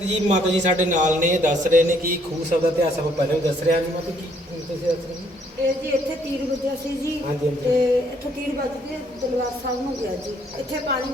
ਜੀ ਮਾਤਾ ਜੀ ਸਾਡੇ ਨਾਲ ਨੇ ਇਹ ਦੱਸ ਰਹੇ ਨੇ ਕਿ ਖੂਹ ਸਾਹਿਬ ਦਾ ਇਤਿਹਾਸ ਆਪਾਂ ਪਹਿਲਾਂ ਵੀ ਦੱਸ ਰਹੇ ਜੀ ਮਾਤਾ ਕੀ ਤੁਸੀਂ ਦੱਸ ਰਹੇ ਹੋ? ਇਹ ਜੀ ਇੱਥੇ ਤੀਰ ਵੱਜਿਆ ਸੀ ਜੀ। ਹਾਂਜੀ, ਹਾਂਜੀ। ਤੇ ਇੱਥੋਂ ਤੀਰ ਵੱਜ ਕੇ ਦਲਵਾਰ ਸਾਹਿਬ ਨੂੰ ਗਿਆ ਜੀ। ਇੱਥੇ ਪਾਣੀ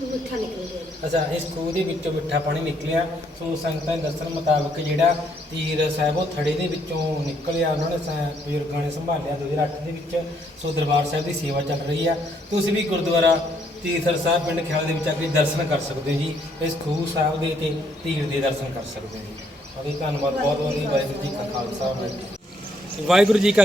ਮਿੱਠਾ ਨਿਕਲ ਗਿਆ। ਅੱਛਾ ਇਸ ਖੂਹ ਦੇ ਵਿੱਚੋਂ ਮਿੱਠਾ ਪਾਣੀ ਨਿਕਲਿਆ। ਸੋ ਸੰਗਤਾਂ ਦੇ ਦੱਸਣ ਮੁਤਾਬਕ ਜਿਹੜਾ ਤੀਰ ਸਾਹਿਬ, ਉਹ ਥੜੇ ਦੇ ਵਿੱਚੋਂ ਨਿਕਲਿਆ। ਉਹਨਾਂ ਨੇ ਸ- ਬਜ਼ੁਰਗਾਂ ਨੇ ਸੰਭਾਲਿਆ। 2008 ਦੇ ਵਿੱਚ ਸੋ ਦਰਬਾਰ ਸਾਹਿਬ ਦੀ ਸੇਵਾ ਚੱਲ ਰਹੀ ਆ। ਤੁਸੀਂ ਵੀ ਗੁਰਦੁਆਰਾ ਤੀਰਥਰ ਸਾਹਿਬ ਪਿੰਡ ਖਿਆਲ ਦੇ ਵਿੱਚ ਆ ਕੇ ਦਰਸ਼ਨ ਕਰ ਸਕਦੇ ਹੋ ਜੀ। ਇਸ ਖੂਹ ਸਾਹਿਬ ਦੇ ਤੇ ਤੀਰ ਦੇ ਦਰਸ਼ਨ ਕਰ ਸਕਦੇ ਹੋ ਜੀ। ਉਹਦੇ ਧੰਨਵਾਦ, ਬਹੁਤ ਬਹੁਤ ਜੀ। ਵਾਹਿਗੁਰੂ ਜੀ ਕਾ ਖਾਲਸਾ, ਵਾਹਿਗੁਰੂ ਜੀ ਵਾਹਿਗੁਰੂ ਜੀ ਕਾ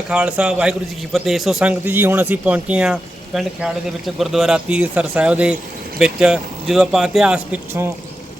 ਖਾਲਸਾ, ਵਾਹਿਗੁਰੂ ਜੀ ਕੀ ਫਤਿਹ। ਸੋ ਸੰਗਤ ਜੀ, ਹੁਣ ਅਸੀਂ ਪਹੁੰਚੇ ਹਾਂ ਪਿੰਡ ਖਿਆਲੇ ਦੇ ਵਿੱਚ ਗੁਰਦੁਆਰਾ ਤੀਰਸਰ ਸਾਹਿਬ ਦੇ ਵਿੱਚ ਜਦੋਂ ਆਪਾਂ ਇਤਿਹਾਸ ਪਿੱਛੋਂ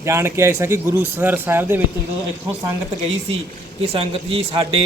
ਜਾਣ ਕੇ ਆਏ ਸਾਂ ਕਿ ਗੁਰੂ ਸਰ ਸਾਹਿਬ ਦੇ ਵਿੱਚ ਜਦੋਂ ਇੱਥੋਂ ਸੰਗਤ ਗਈ ਸੀ ਕਿ ਸੰਗਤ ਜੀ ਸਾਡੇ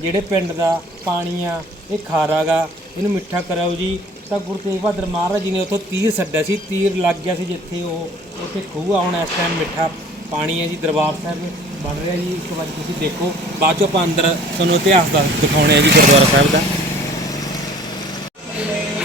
ਜਿਹੜੇ ਪਿੰਡ ਦਾ ਪਾਣੀ ਆ ਇਹ ਖਾਰਾ ਗਾ ਇਹਨੂੰ ਮਿੱਠਾ ਕਰਾਓ ਜੀ, ਤਾਂ ਗੁਰੂ ਤੇਗ ਬਹਾਦਰ ਮਹਾਰਾਜ ਜੀ ਨੇ ਉੱਥੋਂ ਤੀਰ ਛੱਡਿਆ ਸੀ, ਤੀਰ ਲੱਗ ਗਿਆ ਸੀ ਜਿੱਥੇ ਉਹ ਉੱਥੇ ਖੂਹ ਆ, ਹੁਣ ਇਸ ਟਾਈਮ ਮਿੱਠਾ ਪਾਣੀ ਹੈ ਜੀ, ਦਰਬਾਰ ਸਾਹਿਬ ਬਣ ਰਿਹਾ ਜੀ, ਇੱਕ ਵਾਰ ਤੁਸੀਂ ਦੇਖੋ, ਬਾਅਦ ਚੋਂ ਆਪਾਂ ਅੰਦਰ ਤੁਹਾਨੂੰ ਇਤਿਹਾਸ ਦਾ ਦਿਖਾਉਣੇ ਆ ਜੀ ਗੁਰਦੁਆਰਾ ਸਾਹਿਬ ਦਾ।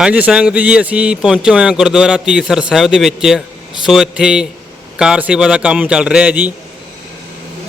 ਹਾਂਜੀ ਸੰਗਤ ਜੀ, ਅਸੀਂ ਪਹੁੰਚੇ ਹੋਏ ਹਾਂ ਗੁਰਦੁਆਰਾ ਤੀਰਸਰ ਸਾਹਿਬ ਦੇ ਵਿੱਚ। ਸੋ ਇੱਥੇ ਕਾਰ ਸੇਵਾ ਦਾ ਕੰਮ ਚੱਲ ਰਿਹਾ ਹੈ ਜੀ।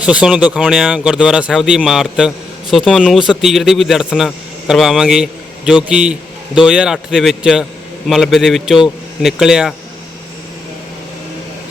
ਸੋ ਤੁਹਾਨੂੰ ਦਿਖਾਉਣੇ ਆ ਗੁਰਦੁਆਰਾ ਸਾਹਿਬ ਦੀ ਇਮਾਰਤ। ਸੋ ਤੁਹਾਨੂੰ ਉਸ ਤੀਰ ਦੇ ਵੀ ਦਰਸ਼ਨ ਕਰਵਾਵਾਂਗੇ, ਜੋ ਕਿ 2008 ਦੇ ਵਿੱਚ ਮਲਬੇ ਦੇ ਵਿੱਚੋਂ ਨਿਕਲਿਆ।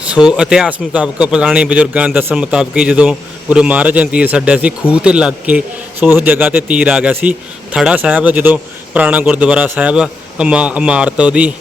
ਸੋ ਇਤਿਹਾਸ ਮੁਤਾਬਕ ਪੁਰਾਣੇ ਬਜ਼ੁਰਗਾਂ ਦੇ ਦੱਸਣ ਮੁਤਾਬਕ ਹੀ ਜਦੋਂ ਗੁਰੂ ਮਹਾਰਾਜ ਨੇ ਤੀਰ ਛੱਡਿਆ ਸੀ, ਖੂਹ ਤੇ ਲੱਗ ਕੇ ਸੋ ਉਸ ਜਗ੍ਹਾ ਤੇ ਤੀਰ ਆ ਗਿਆ ਸੀ। ਥੜਾ ਸਾਹਿਬ ਜਦੋਂ ਪੁਰਾਣਾ ਗੁਰਦੁਆਰਾ ਸਾਹਿਬ ਇਮਾ- ਇਮਾਰਤ ਉਹਦੀ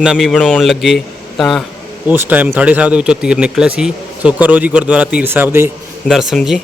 ਨਵੀਂ ਬਣਾਉਣ ਲੱਗੇ ਤਾਂ ਉਸ ਟਾਈਮ ਥੜੇ ਸਾਹਿਬ ਦੇ ਵਿੱਚੋਂ ਤੀਰ ਨਿਕਲੇ ਸੀ। ਸੋ ਕਰੋ ਜੀ ਗੁਰਦੁਆਰਾ ਤੀਰ ਸਾਹਿਬ ਦੇ ਦਰਸ਼ਨ ਜੀ।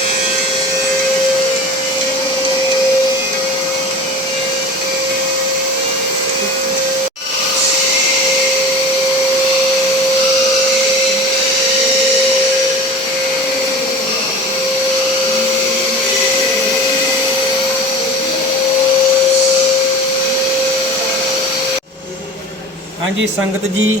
ਹਾਂਜੀ, ਸੰਗਤ ਜੀ,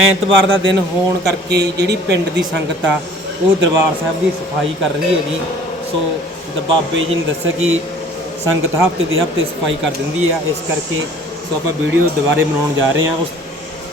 ਐਤਵਾਰ ਦਾ ਦਿਨ ਹੋਣ ਕਰਕੇ ਜਿਹੜੀ ਪਿੰਡ ਦੀ ਸੰਗਤ ਆ, ਉਹ ਦਰਬਾਰ ਸਾਹਿਬ ਦੀ ਸਫ਼ਾਈ ਕਰ ਰਹੀ ਹੈ ਜੀ ਸੋ ਬਾਬੇ ਜੀ ਨੇ ਦੱਸਿਆ ਕਿ ਸੰਗਤ ਹਫ਼ਤੇ ਦੇ ਹਫ਼ਤੇ ਸਫ਼ਾਈ ਕਰ ਦਿੰਦੀ ਆ। ਇਸ ਕਰਕੇ ਸੋ ਆਪਾਂ ਵੀਡੀਓ ਦੁਬਾਰੇ ਬਣਾਉਣ ਜਾ ਰਹੇ ਹਾਂ ਉਸ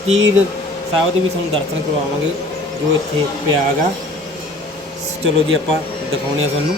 ਤੀਰ ਸਾਹਿਬ ਦੇ ਵੀ ਤੁਹਾਨੂੰ ਦਰਸ਼ਨ ਕਰਵਾਵਾਂਗੇ, ਜੋ ਇੱਥੇ ਪਿਆ ਹੈਗਾ। ਚਲੋ ਜੀ, ਆਪਾਂ ਦਿਖਾਉਣੇ ਆ ਤੁਹਾਨੂੰ।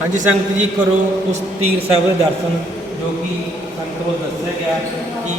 ਹਾਂਜੀ, ਸੰਗਤ ਜੀ, ਕਰੋ ਉਸ ਤੀਰ ਸਾਹਿਬ ਦੇ ਦਰਸ਼ਨ। ਜੋ ਕਿ ਸੰਗਤ ਵੱਲੋਂ ਦੱਸਿਆ ਗਿਆ ਕਿ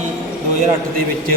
2008 ਦੇ ਵਿੱਚ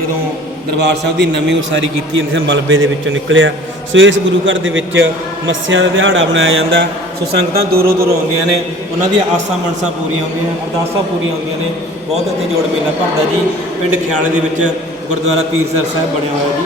ਜਦੋਂ ਦਰਬਾਰ ਸਾਹਿਬ ਦੀ ਨਵੀਂ ਉਸਾਰੀ ਕੀਤੀ ਜਾਂਦੀ ਸੀ, ਮਲਬੇ ਦੇ ਵਿੱਚੋਂ ਨਿਕਲਿਆ। ਸੋ ਇਸ ਗੁਰੂ ਘਰ ਦੇ ਵਿੱਚ ਮੱਸਿਆ ਦਾ ਦਿਹਾੜਾ ਬਣਾਇਆ ਜਾਂਦਾ। ਸੋ ਸੰਗਤਾਂ ਦੂਰੋਂ ਦੂਰੋਂ ਆਉਂਦੀਆਂ ਨੇ। ਉਹਨਾਂ ਦੀਆਂ ਆਸਾਂ ਮਨਸਾਂ ਪੂਰੀਆਂ ਹੁੰਦੀਆਂ ਅਰਦਾਸਾਂ ਪੂਰੀਆਂ ਹੁੰਦੀਆਂ ਨੇ। ਬਹੁਤ ਇੱਥੇ ਜੋੜ ਮੇਲਾ ਭਰਦਾ ਜੀ। ਪਿੰਡ ਖਿਆਲੇ ਦੇ ਵਿੱਚ ਗੁਰਦੁਆਰਾ ਤੀਰਸਰ ਸਾਹਿਬ ਬਣਿਆ ਹੋਇਆ ਜੀ।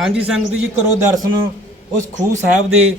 ਹਾਂਜੀ ਸੰਗਤ ਜੀ, ਕਰੋ ਦਰਸ਼ਨ। ਉਸ ਖੂਹ ਸਾਹਿਬ ਦੇ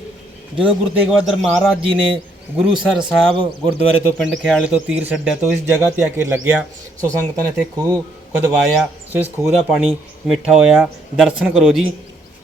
ਜਦੋਂ ਗੁਰੂ ਤੇਗ ਬਹਾਦਰ ਮਹਾਰਾਜ ਜੀ ਨੇ ਗੁਰੂ ਸਰ ਸਾਹਿਬ ਗੁਰਦੁਆਰੇ ਤੋਂ, ਪਿੰਡ ਖਿਆਲੇ ਤੋਂ ਤੀਰ ਛੱਡਿਆ ਤੋਂ ਇਸ ਜਗ੍ਹਾ ਤੇ ਆ ਕੇ ਲੱਗਿਆ। ਸੋ ਸੰਗਤਾਂ ਨੇ ਇੱਥੇ ਖੂਹ ਖੁਦਵਾਇਆ, ਸੋ ਇਸ ਖੂਹ ਦਾ ਪਾਣੀ ਮਿੱਠਾ ਹੋਇਆ। ਦਰਸ਼ਨ ਕਰੋ ਜੀ,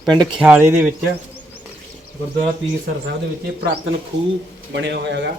ਪਿੰਡ ਖਿਆਲੇ ਦੇ ਵਿੱਚ, ਗੁਰਦੁਆਰਾ ਤੀਰ ਸਰ ਸਾਹਿਬ ਦੇ ਵਿੱਚ ਇਹ ਪ੍ਰਾਤਨ ਖੂਹ ਬਣਿਆ ਹੋਇਆ ਹੈਗਾ।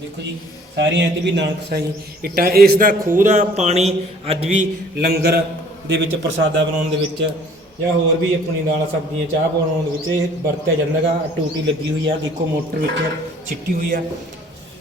ਦੇਖੋ ਜੀ, ਸਾਰੀਆਂ ਤੇ ਵੀ ਨਾਨਕ ਸਾਈ ਇੱਟਾਂ, ਇਸ ਦਾ ਖੂਹ ਦਾ ਪਾਣੀ ਅੱਜ ਵੀ ਲੰਗਰ ਦੇ ਵਿੱਚ, ਪ੍ਰਸਾਦਾ ਬਣਾਉਣ ਦੇ ਵਿੱਚ ਜਾਂ ਹੋਰ ਵੀ ਆਪਣੀ ਨਾਲ ਸਬਜ਼ੀਆਂ ਚਾਹ ਬਣਾਉਣ ਵਿੱਚ ਇਹ ਵਰਤਿਆ ਜਾਂਦਾ ਜਾਂਦਾਗਾ ਟੂਟੀ ਲੱਗੀ ਹੋਈ ਆ, ਦੇਖੋ ਮੋਟਰ ਵਿੱਚ ਛਿੱਟੀ ਹੋਈ ਆ।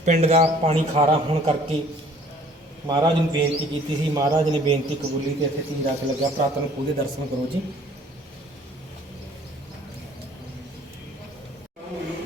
ਪਿੰਡ ਦਾ ਪਾਣੀ ਖਾਰਾ ਹੋਣ ਕਰਕੇ ਮਹਾਰਾਜ ਨੂੰ ਬੇਨਤੀ ਕੀਤੀ ਸੀ, ਮਹਾਰਾਜ ਨੇ ਬੇਨਤੀ ਕਬੂਲੀ ਤੇ ਇੱਥੇ ਤੀਰ ਰੱਖ ਲੱਗਿਆ। ਪ੍ਰਾਤਨ ਖੂਹ ਦੇ ਦਰਸ਼ਨ ਕਰੋ ਜੀ।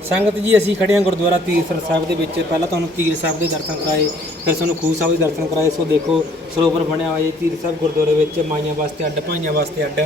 ਸੰਗਤ ਜੀ, ਅਸੀਂ ਖੜੇ ਹਾਂ ਗੁਰਦੁਆਰਾ ਤੀਰਸਰ ਸਾਹਿਬ ਦੇ ਵਿੱਚ। ਪਹਿਲਾਂ ਤੁਹਾਨੂੰ ਤੀਰ ਸਾਹਿਬ ਦੇ ਦਰਸ਼ਨ ਕਰਾਏ, ਫਿਰ ਤੁਹਾਨੂੰ ਖੂਹ ਸਾਹਿਬ ਦੇ ਦਰਸ਼ਨ ਕਰਾਏ। ਸੋ ਦੇਖੋ ਸਰੋਵਰ ਬਣਿਆ ਹੋਇਆ ਜੀ ਤੀਰ ਸਾਹਿਬ ਗੁਰਦੁਆਰੇ ਵਿੱਚ। ਮਾਈਆਂ ਵਾਸਤੇ ਅੱਡ, ਭਾਈਆਂ ਵਾਸਤੇ ਅੱਡ।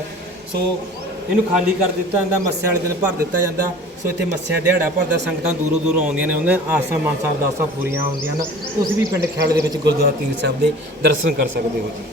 ਸੋ ਇਹਨੂੰ ਖਾਲੀ ਕਰ ਦਿੱਤਾ ਜਾਂਦਾ, ਮੱਸਿਆ ਵਾਲੇ ਦਿਨ ਭਰ ਦਿੱਤਾ ਜਾਂਦਾ। ਸੋ ਇੱਥੇ ਮੱਸਿਆ ਦਿਹਾੜਾ ਭਰਦਾ ਸੰਗਤਾਂ ਦੂਰੋਂ ਦੂਰੋਂ ਆਉਂਦੀਆਂ ਨੇ, ਉਹਨਾਂ ਆਸਾਂ ਮਾਨਸਾਂ ਅਰਦਾਸਾਂ ਪੂਰੀਆਂ ਹੁੰਦੀਆਂ ਹਨ ਤੁਸੀਂ ਵੀ ਪਿੰਡ ਖਿਆਲੇ ਦੇ ਵਿੱਚ ਗੁਰਦੁਆਰਾ ਤੀਰ ਸਾਹਿਬ ਦੇ ਦਰਸ਼ਨ ਕਰ ਸਕਦੇ ਹੋ ਜੀ।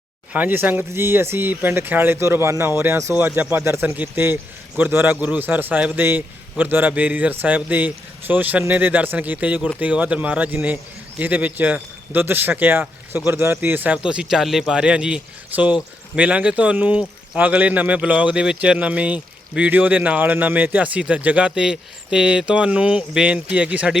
ਹਾਂਜੀ, ਸੰਗਤ ਜੀ, ਅਸੀਂ ਪਿੰਡ ਖਿਆਲੇ ਤੋਂ ਰਵਾਨਾ ਹੋ ਰਹੇ ਹਾਂ। ਸੋ ਅੱਜ ਆਪਾਂ ਦਰਸ਼ਨ ਕੀਤੇ ਗੁਰਦੁਆਰਾ ਗੁਰੂਸਰ ਸਾਹਿਬ ਦੇ, ਗੁਰਦੁਆਰਾ ਬੇਰੀਸਰ ਸਾਹਿਬ ਦੇ। ਸੋ ਛੰਨੇ ਦੇ ਦਰਸ਼ਨ ਕੀਤੇ ਜੀ, ਗੁਰੂ ਤੇਗ ਬਹਾਦਰ ਮਹਾਰਾਜ ਜੀ ਨੇ, ਜਿਸ ਦੇ ਵਿੱਚ ਦੁੱਧ ਛਕਿਆ। ਸੋ ਗੁਰਦੁਆਰਾ ਤੀਰ ਸਾਹਿਬ ਤੋਂ ਅਸੀਂ ਚਾਲੇ ਪਾ ਰਹੇ ਹਾਂ ਜੀ। ਸੋ ਮਿਲਾਂਗੇ ਤੁਹਾਨੂੰ ਅਗਲੇ ਨਵੇਂ ਬਲੌਗ ਦੇ ਵਿੱਚ, ਨਵੀਂ ਵੀਡੀਓ ਦੇ ਨਾਲ, ਨਵੇਂ ਇਤਿਹਾਸਿਕ ਜਗ੍ਹਾ ਤੇ। ਤੇ ਤੁਹਾਨੂੰ ਬੇਨਤੀ ਹੈ ਕਿ ਸਾਡੀ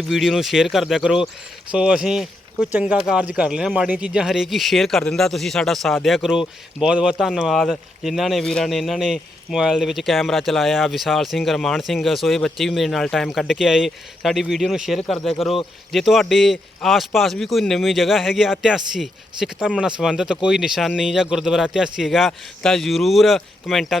ਵੀਡੀਓ ਨੂੰ ਸ਼ੇਅਰ ਕਰਦਿਆ ਕਰੋ। ਸੋ ਅਸੀਂ ਕੋਈ ਚੰਗਾ ਕਾਰਜ ਕਰ ਲੈਣਾ, ਮਾੜੀਆਂ ਚੀਜ਼ਾਂ ਹਰੇਕ ਹੀ ਸ਼ੇਅਰ ਕਰ ਦਿੰਦਾ, ਤੁਸੀਂ ਸਾਡਾ ਸਾਥ ਦਿਆ ਕਰੋ। ਬਹੁਤ ਬਹੁਤ ਧੰਨਵਾਦ। ਜਿਨ੍ਹਾਂ ਨੇ ਵੀਰਾਂ ਨੇ, ਇਹਨਾਂ ਨੇ ਮੋਬਾਈਲ ਦੇ ਵਿੱਚ ਕੈਮਰਾ ਚਲਾਇਆ, ਵਿਸ਼ਾਲ ਸਿੰਘ, ਰਮਾਨ ਸਿੰਘ, ਸੋ ਇਹ ਬੱਚੇ ਵੀ ਮੇਰੇ ਨਾਲ ਟਾਈਮ ਕੱਢ ਕੇ ਆਏ। ਸਾਡੀ ਵੀਡੀਓ ਨੂੰ ਸ਼ੇਅਰ ਕਰਦਿਆ ਕਰੋ। ਜੇ ਤੁਹਾਡੇ ਆਸ-ਪਾਸ ਵੀ ਕੋਈ ਨਵੀਂ ਜਗ੍ਹਾ ਹੈਗੀ ਆ, ਇਤਿਹਾਸੀ, ਸਿੱਖ ਧਰਮ ਨਾਲ ਸੰਬੰਧਿਤ ਕੋਈ ਨਿਸ਼ਾਨੀ ਜਾਂ ਗੁਰਦੁਆਰਾ ਇਤਿਹਾਸੀ ਹੈਗਾ, ਤਾਂ ਜ਼ਰੂਰ ਕਮੈਂਟਾਂ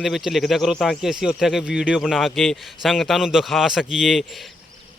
ਦੇ ਵਿੱਚ ਲਿਖ ਕਰੋ ਤਾਂ ਕਿ ਅਸੀਂ ਉੱਥੇ ਆ ਕੇ ਵੀਡੀਓ ਬਣਾ ਕੇ ਸੰਗਤਾਂ ਨੂੰ ਦਿਖਾ ਸਕੀਏ।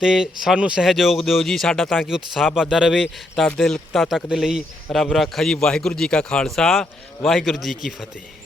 ਤੇ ਸਾਨੂੰ ਸਹਿਯੋਗ ਦਿਓ ਜੀ, ਸਾਡਾ ਤਾਂ ਕਿ ਉਤਸ਼ਾਹ ਵੱਧਦਾ ਰਹੇ, ਤਾਂ ਦਿਲ ਤਦ ਤੱਕ ਦੇ ਲਈ ਰੱਬ ਰੱਖਾ ਜੀ, ਵਾਹਿਗੁਰੂ ਜੀ ਕਾ ਖਾਲਸਾ, ਵਾਹਿਗੁਰੂ ਜੀ ਕੀ ਫਤਿਹ।